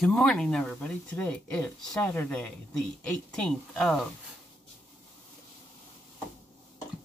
Good morning, everybody. Today is Saturday, the 18th of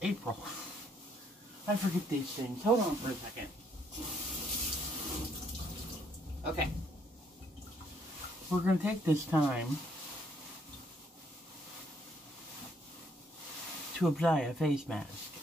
April. I forget these things. Hold on for a second. Okay. We're going to take this time to apply a face mask.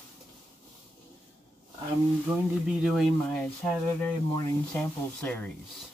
I'm going to be doing my Saturday morning sample series.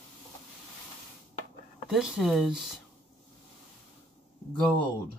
This is Gold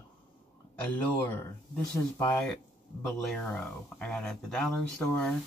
Allure. This is by Bolero. I got it at the dollar store.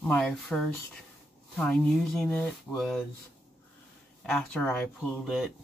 My first time using it was after I pulled it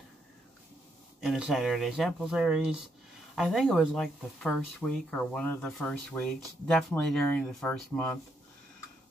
in a Saturday sample series. I think it was like the first week or one of the first weeks. Definitely during the first month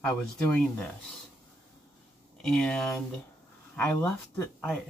I was doing this. And I left it, I,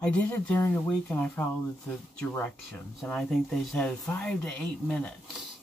I did it during the week and I followed the directions. And I think they said five to eight minutes.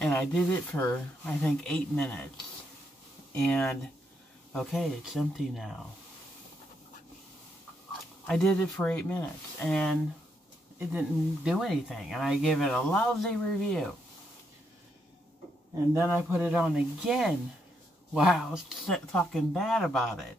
And I did it for, I think, eight minutes. And, okay, it's empty now. I did it for eight minutes. And it didn't do anything. And I gave it a lousy review. And then I put it on again. Wow, I was talking bad about it.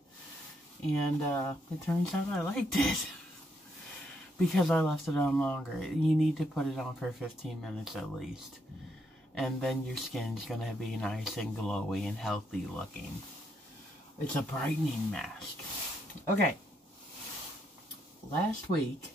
And uh, it turns out I liked it. because I left it on longer. You need to put it on for 15 minutes at least. And then your skin's going to be nice and glowy and healthy looking. It's a brightening mask. Okay. Last week,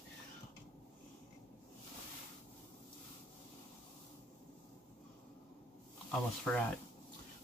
almost forgot.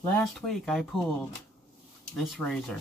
Last week I pulled this razor.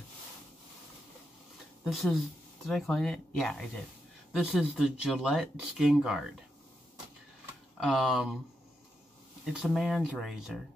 This is, did I clean it? Yeah, I did. This is the Gillette Skin Guard. Um, it's a man's razor.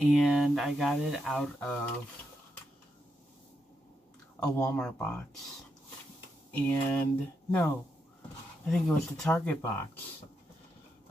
And I got it out of a Walmart box. And, no, I think it was the Target box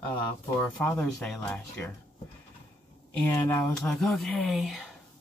uh, for Father's Day last year. And I was like, okay,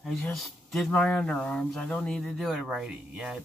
I just did my underarms. I don't need to do it right yet.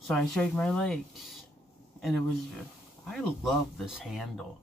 So I shaved my legs. And it was, I love this handle.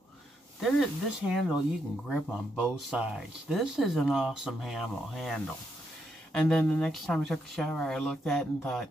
There, this handle you can grip on both sides. This is an awesome handle. handle. And then the next time I took a shower, I looked at it and thought,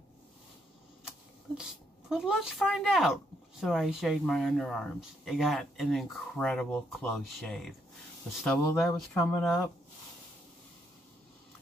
let's, well, let's find out. So I shaved my underarms. It got an incredible close shave. The stubble that was coming up,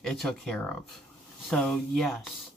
it took care of. So, yes.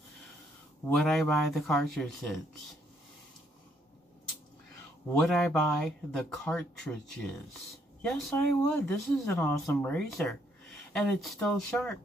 Would I buy the cartridges? Would I buy the cartridges? Yes, I would. This is an awesome razor. And it's still sharp.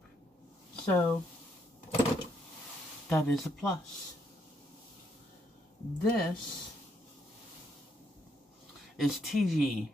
So, that is a plus. This is TIGI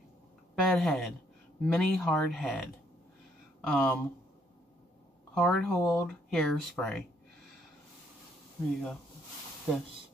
Bedhead Mini Hard Head. Um, hard hold hairspray. There you go. This.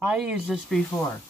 I used this before.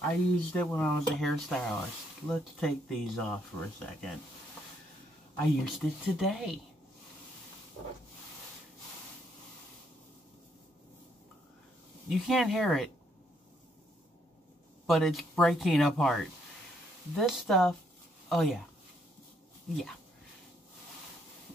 I used it when I was a hairstylist. Let's take these off for a second. I used it today. You can't hear it, but it's breaking apart. This stuff, oh yeah, yeah.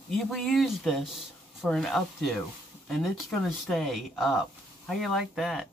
You will use this for an updo. And it's going to stay up. How you like that?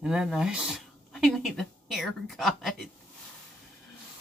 Isn't that nice? I need a haircut.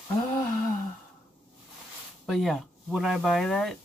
But yeah, would I buy that?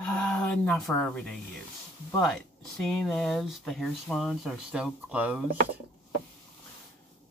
Uh, not for everyday use. But, seeing as the hair salons are still closed,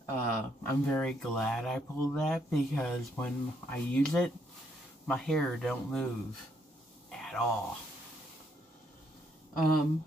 uh, I'm very glad I pulled that because when I use it, my hair don't move at all. Um,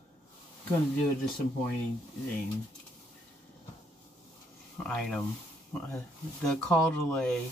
gonna do a disappointing thing. item. Uh, the Caudalie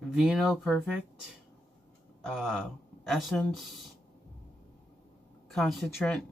Vino Perfect uh, Essence Concentrate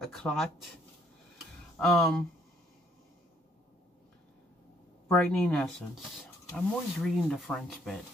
Eclat um, Brightening Essence. I'm always reading the French bit.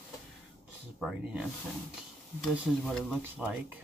This is Brightening Essence. This is what it looks like.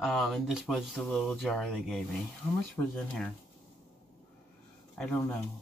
Um, and this was the little jar they gave me. How much was in here? I don't know.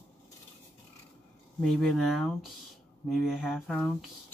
Maybe an ounce, maybe a half ounce.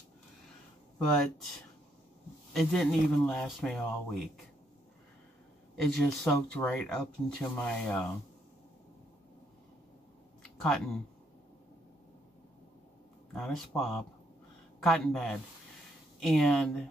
But it didn't even last me all week. It just soaked right up into my uh, cotton, not a swab, cotton bed. And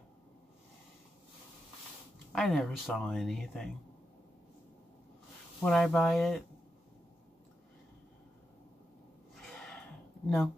I never saw anything. Would I buy it? No.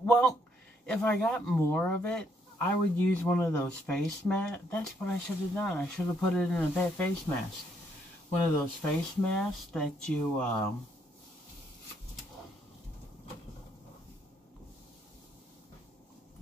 Well, if I got more of it, I would use one of those face masks. That's what I should have done. I should have put it in a face mask. One of those face masks that you, um,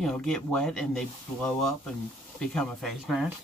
you know, get wet and they blow up and become a face mask.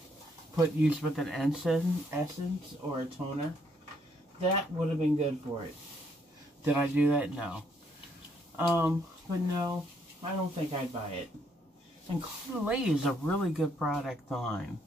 Put used with an essence, essence or a toner. That would have been good for it. Did I do that? No. Um, but no, I don't think I'd buy it. And Clay is a really good product line.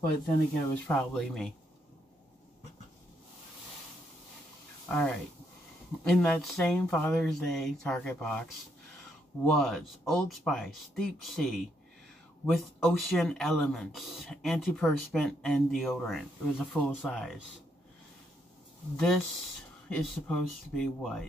But then again, it was probably me. Alright. In that same Father's Day Target box was Old Spice Deep Sea with ocean elements, antiperspirant, and deodorant. It was a full size. This is supposed to be what?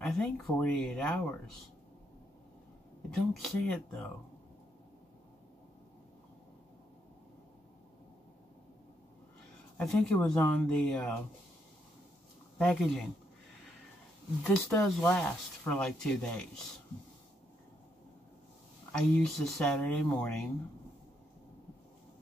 I think 48 hours. I don't see it though. I think it was on the uh, packaging. This does last for like two days. I used this Saturday morning.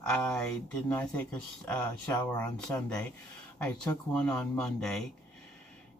I did not take a uh, shower on Sunday. I took one on Monday.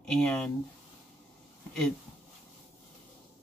And it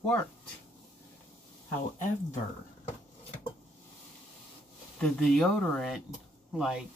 worked. However, the deodorant, like,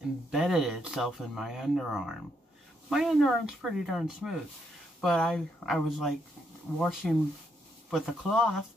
embedded itself in my underarm. My underarm's pretty darn smooth. But I, I was, like, washing with a cloth,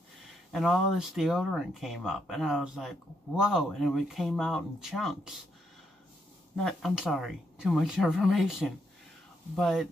and all this deodorant came up. And I was like, whoa, and it came out in chunks. Not, I'm sorry, too much information. But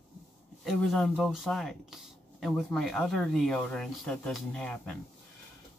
it was on both sides. And with my other deodorants, that doesn't happen.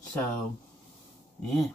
So, yeah.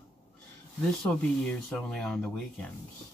This will be used only on the weekends.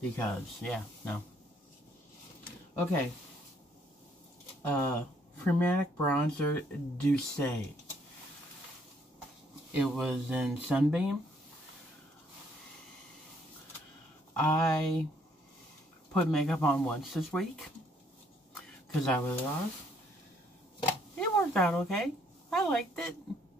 Because, yeah, no. Okay. Uh, Chromatic Bronzer Douce. It was in Sunbeam. I put makeup on once this week because I was off. It worked out okay. I liked it.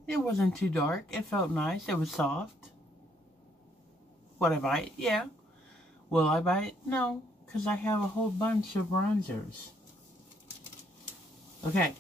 It wasn't too dark. It felt nice. It was soft. Would I buy it? Yeah. Will I buy it? No, because I have a whole bunch of bronzers. Okay.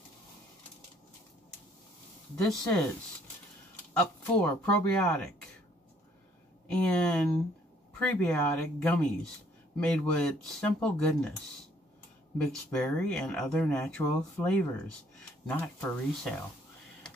This is up for probiotic and prebiotic gummies made with simple goodness mixed berry, and other natural flavors, not for resale.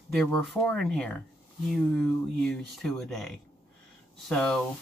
There were four in here. You use two a day. So,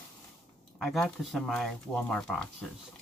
I got this in my Walmart boxes.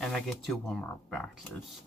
And I get two Walmart boxes.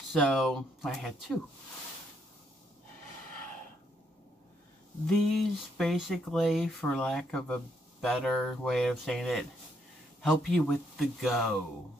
So, I had two. These basically, for lack of a better way of saying it, help you with the go.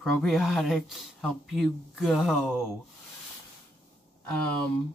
Probiotics help you go. Um,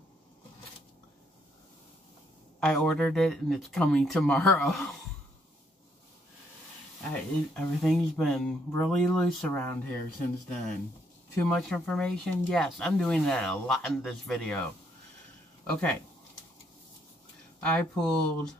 I ordered it and it's coming tomorrow. I, everything's been really loose around here since then. Too much information? Yes, I'm doing that a lot in this video. Okay. I pulled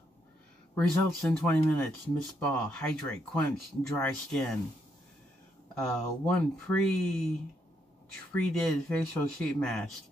results in 20 minutes. Miss Ball, hydrate, quench, dry skin uh, one pre-treated facial sheet mask,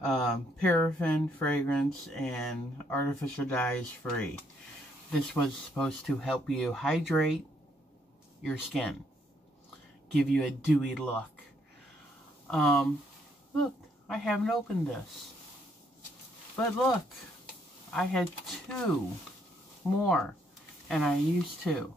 um, paraffin, fragrance, and artificial dyes free. This was supposed to help you hydrate your skin, give you a dewy look. Um, look, I haven't opened this. But look, I had two more. And I used two.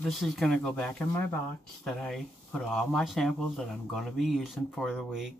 This is going to go back in my box that I put all my samples that I'm going to be using for the week.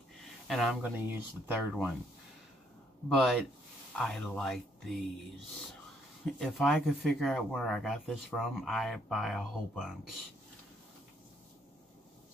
And I'm going to use the third one. But I like these. If I could figure out where I got this from, I'd buy a whole bunch.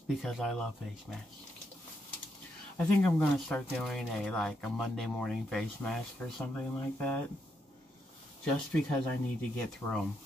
Because I love face masks. I think I'm going to start doing a, like, a Monday morning face mask or something like that. Just because I need to get through them.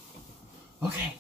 Okay.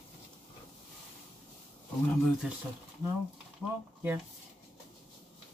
I'm going to move this up. No? Well, yeah.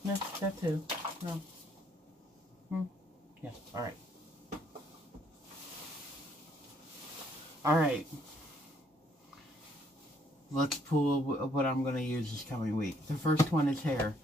Yeah, that too. No. Hmm. Yeah, alright. Alright. Let's pull what I'm going to use this coming week. The first one is hair.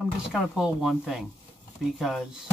I'm just going to pull one thing because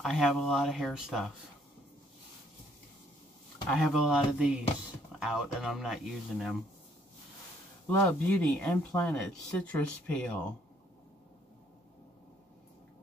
I have a lot of hair stuff. I have a lot of these out and I'm not using them. Love, Beauty, and Planet Citrus Peel.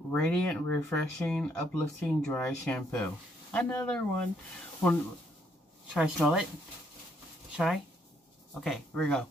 Radiant, Refreshing, Uplifting Dry Shampoo. Another one. one. Should I smell it? Should I? Okay, here we go.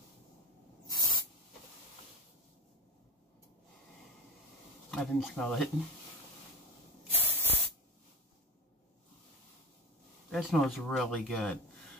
I didn't smell it. That smells really good.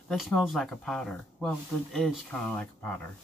That smells like a powder. Well, it is kind of like a powder.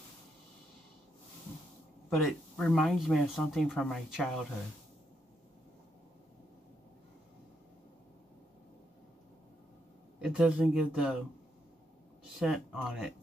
But it reminds me of something from my childhood. It doesn't give the scent on it.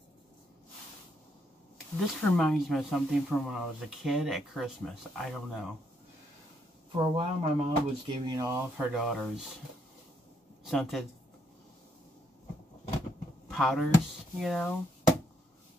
This reminds me of something from when I was a kid at Christmas. I don't know. For a while, my mom was giving all of her daughters scented powders, you know,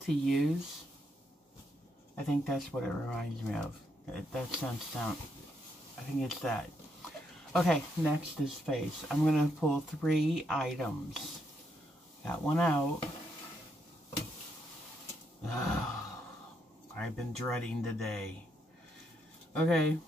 to use. I think that's what it reminds me of. that scent down. I think it's that. Okay, next is face. I'm going to pull three items. Got one out. I've been dreading today. Okay,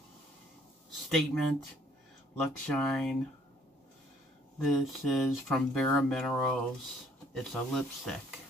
Statement, Luxe-Shine. This is from Bare Minerals. It's a lipstick.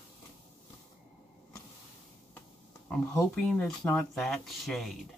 I'm hoping it's not that shade.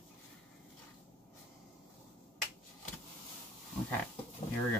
Okay, here we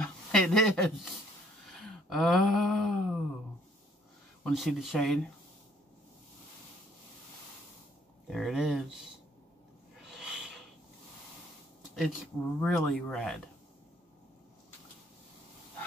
go. it is. Oh. Want to see the shade? There it is. It's really red.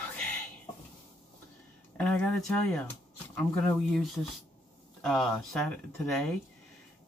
Okay. And I gotta tell you, I'm gonna use this uh, Saturday, today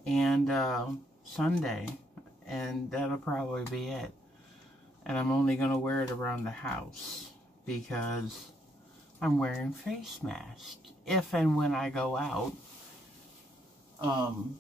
and uh, Sunday, and that'll probably be it. And I'm only gonna wear it around the house because I'm wearing face mask if and when I go out. Um,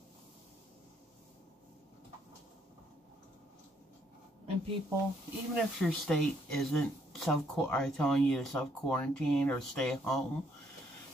And people, even if your state isn't self are telling you to self quarantine or stay home,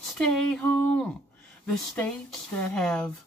stay home. The states that have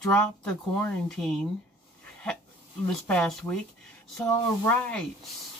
dropped the quarantine this past week saw rights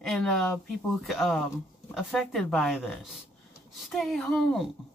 and uh, people um, affected by this. Stay home.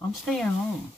I'm staying home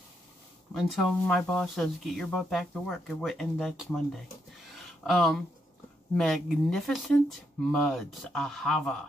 until my boss says get your butt back to work, and that's Monday. Um, Magnificent Muds, Ahava,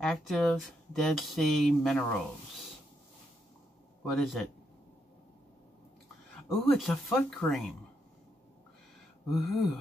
Active Dead Sea Minerals. What is it? Ooh, it's a foot cream. Ooh.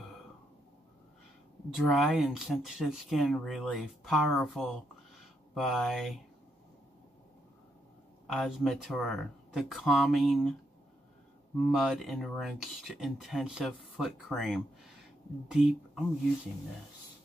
Dry and sensitive skin relief. Powerful by Osmoter. The calming mud enriched intensive foot cream deep. I'm using this.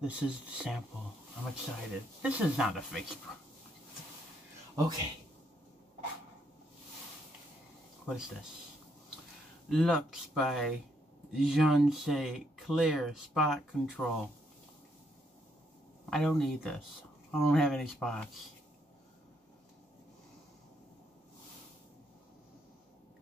This is the sample. I'm excited. This is not a fake. Okay. What is this? Lux by Jean Clear Spot Control. I don't need this. I don't have any spots.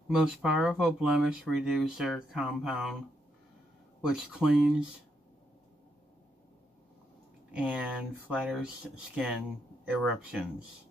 Most powerful blemish reducer compound which cleans and flatters skin eruptions.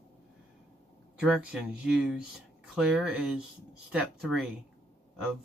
Directions use clear is step three of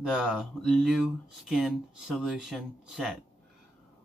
the Lu Skin Solution Set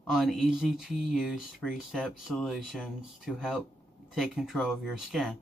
on easy to use three step solutions to help take control of your skin.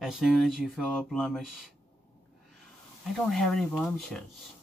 As soon as you feel a blemish, I don't have any blemishes.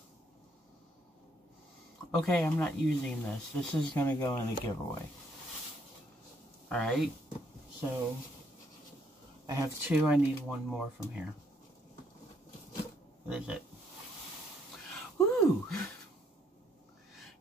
Okay, I'm not using this. This is going to go in a giveaway. Alright, so I have two. I need one more from here. What is it? Woo!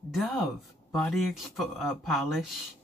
Dove body exfo uh, polish.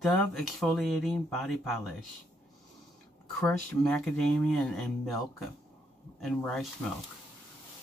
Dove exfoliating body polish. Crushed macadamia and milk and rice milk.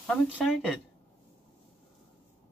I'm excited.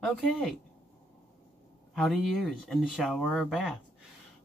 Okay. How to use in the shower or bath.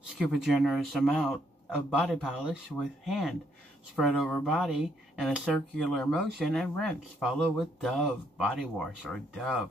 Scoop a generous amount of body polish with hand. Spread over body in a circular motion and rinse. Follow with Dove body wash or Dove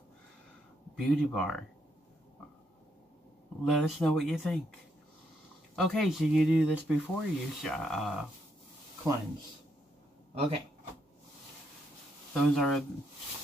beauty bar. Let us know what you think. Okay, so you do this before you uh, cleanse. Okay. Those are,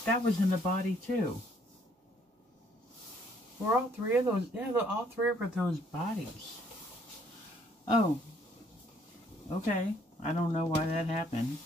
that was in the body too. Were all three of those, yeah, all three of those bodies. Oh, okay. I don't know why that happened.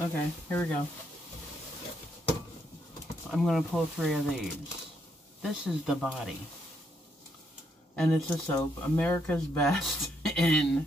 Okay, here we go. I'm going to pull three of these. This is the body. And it's a soap. America's Best Inn...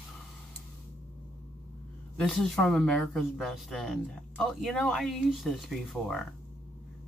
this is from America's Best Inn. Oh, you know, I used this before.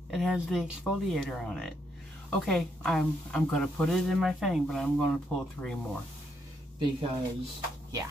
It has the exfoliator on it. Okay, I'm I'm gonna put it in my thing, but I'm gonna pull three more because yeah.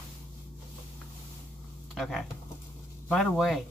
Okay. By the way,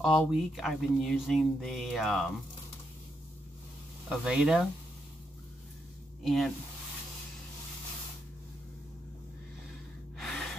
all week I've been using the um, Aveda and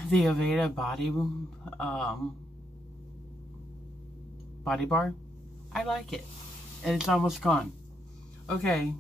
the Aveda body um, body bar. I like it and it's almost gone. Okay,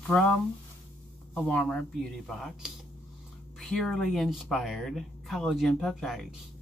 from a Walmart beauty box, purely inspired collagen peptides,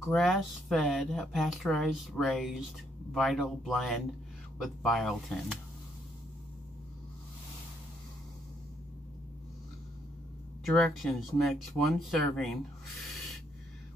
grass-fed, pasteurized, raised, vital blend with biotin. Directions, mix one serving,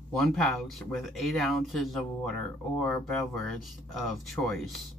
one pouch with 8 ounces of water or beverage of choice.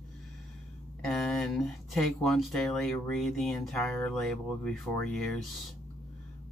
And take once daily, read the entire label before use,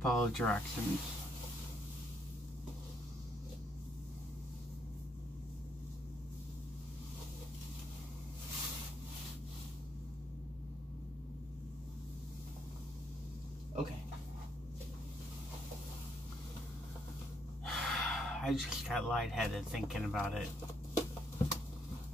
follow directions. I just got lightheaded thinking about it.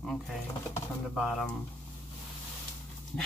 Okay, from the bottom. No.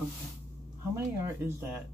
Okay. How many are is that?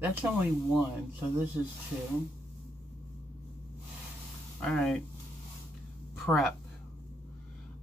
That's only one, so this is two. Alright. Prep.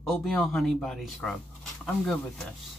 Oatmeal honey body scrub. I'm good with this.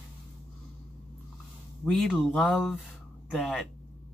We love that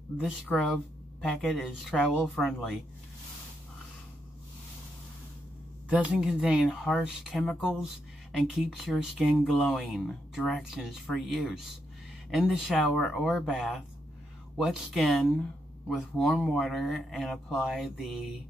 this scrub packet is travel friendly doesn't contain harsh chemicals and keeps your skin glowing. Directions for use. In the shower or bath, wet skin with warm water and apply the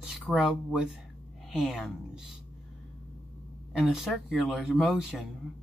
scrub with hands. In a circular motion,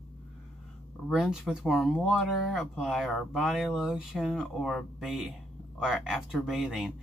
rinse with warm water, apply our body lotion or, ba or after bathing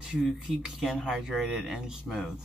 to keep skin hydrated and smooth.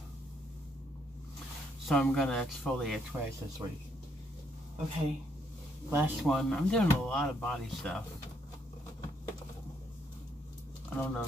So I'm gonna exfoliate twice this week. Okay, last one. I'm doing a lot of body stuff. I don't know.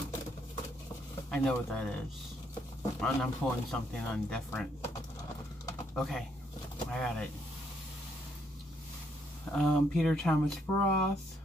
I know what that is. And I'm pulling something on different. Okay, I got it. Um, Peter Thomas Roth.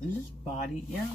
is this body? Yeah.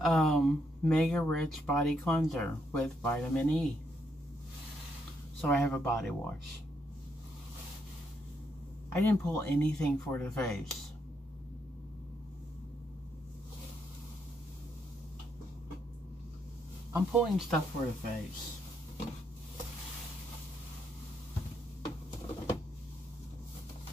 Um, Mega Rich Body Cleanser with vitamin E. So I have a body wash. I didn't pull anything for the face. I'm pulling stuff for the face.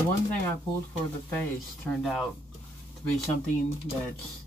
The one thing I pulled for the face turned out to be something that's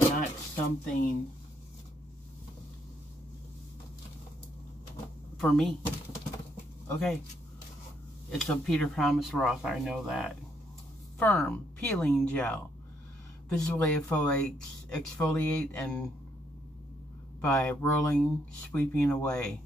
not something for me. Okay. It's a Peter Thomas Roth, I know that. Firm Peeling Gel. Visibly exfoliate, exfoliate and by rolling, sweeping away.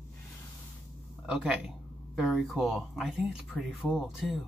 Okay. Very cool. I think it's pretty full, too.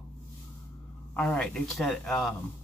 Alright, it's that um,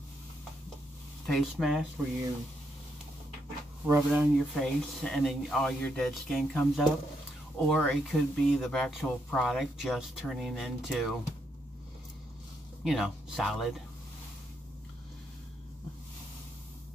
face mask where you rub it on your face and then all your dead skin comes up. Or it could be the actual product just turning into, you know, solid.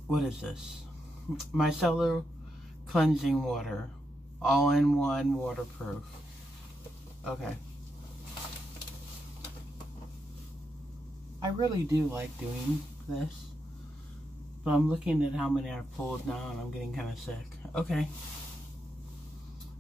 What is this? Micellar cleansing water. All-in-one waterproof. Okay. I really do like doing this. But I'm looking at how many I've pulled now and I'm getting kind of sick. Okay.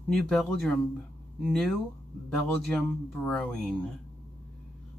New Belgium, New Belgium Brewing.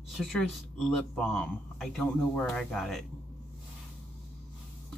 Citrus Lip Balm. I don't know where I got it.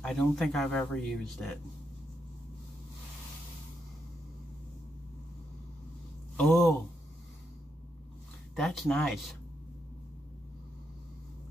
I don't think I've ever used it. Oh. That's nice.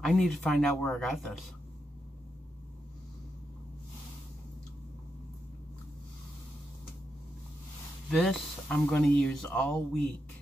I need to find out where I got this. This I'm going to use all week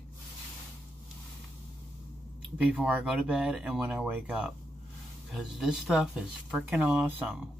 before I go to bed and when I wake up. Because this stuff is freaking awesome.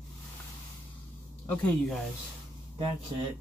Okay, you guys. That's it.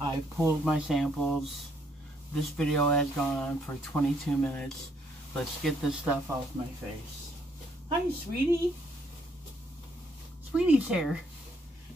I pulled my samples. This video has gone on for 22 minutes. Let's get this stuff off my face. Hi, sweetie. Sweetie's here.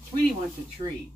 Sweetie wants a treat.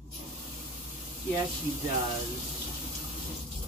Yeah, she does.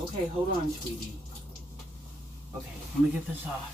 Okay, hold on, sweetie. Okay, let me get this off.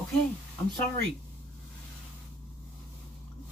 Okay, I'm sorry.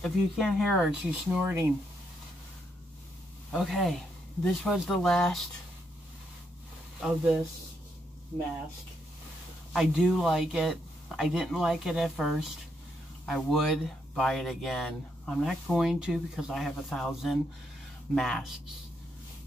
If you can't hear her, she's snorting. Okay, this was the last of this mask. I do like it. I didn't like it at first. I would buy it again. I'm not going to because I have a thousand masks.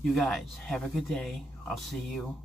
You guys, have a good day. I'll see you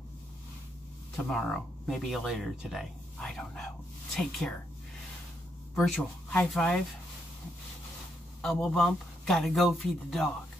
tomorrow. Maybe later today. I don't know. Take care. Virtual high five. Elbow bump. Gotta go feed the dog.